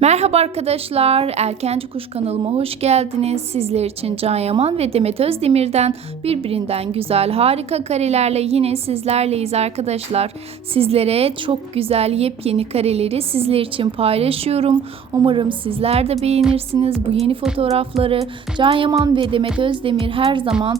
Merhaba arkadaşlar, Erkenci Kuş kanalıma hoş geldiniz. Sizler için Can Yaman ve Demet Özdemir'den birbirinden güzel, harika karelerle yine sizlerleyiz arkadaşlar. Sizlere çok güzel yepyeni kareleri sizler için paylaşıyorum. Umarım sizler de beğenirsiniz bu yeni fotoğrafları. Can Yaman ve Demet Özdemir her zaman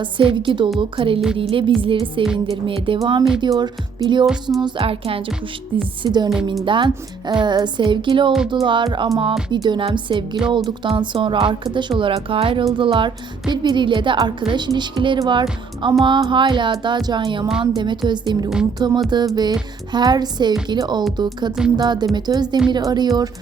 e, sevgi dolu kareleriyle bizleri sevindirmeye devam ediyor. Biliyorsunuz Erkenci Kuş dizisi döneminden e, sevgili oldular ama bir dönem sevgili olduktan sonra arkadaş olarak ayrıldılar. Birbiriyle de arkadaş ilişkileri var ama hala da Can Yaman Demet Özdemir'i unutamadı ve her sevgili olduğu kadın da Demet Özdemir'i arıyor.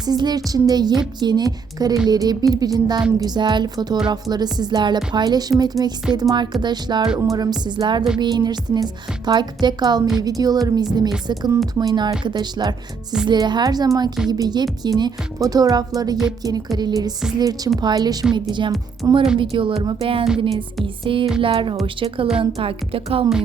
Sizler için de yepyeni kareleri birbirinden güzel fotoğrafları sizlerle paylaşım etmek istedim arkadaşlar. Umarım sizler de beğenirsiniz. Takipte kalmayı, videolarımı izlemeyi sakın unutmayın arkadaşlar. Sizlere her zamanki gibi yepyeni fotoğrafları, yepyeni kareleri sizler için paylaşım edeceğim. Umarım videolarımı beğendiniz. İyi seyirler, hoşçakalın. Takipte kalmayı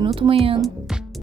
unutmayın.